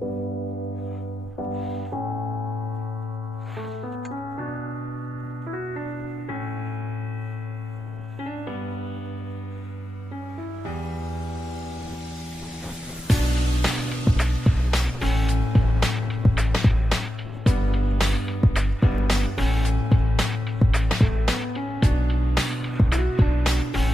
Amen.